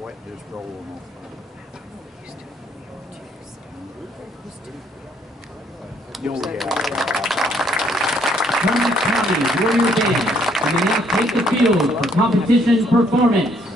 wet just rolling off. Yo, yeah. Oconee County Warrior Band and may now take the field for competition performance.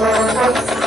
Gracias.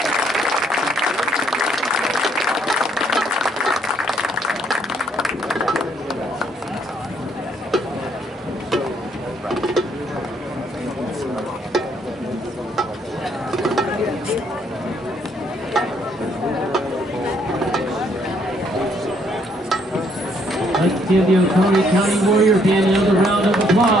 Give the Oconee County Warrior band another round of applause.